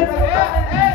é, é.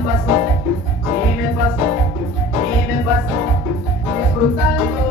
pasó, y me pasó, y me pasó, disfrutando.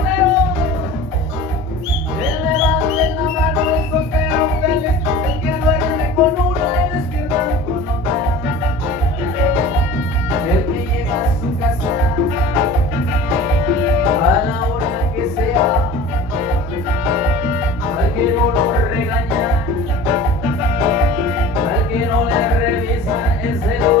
dizer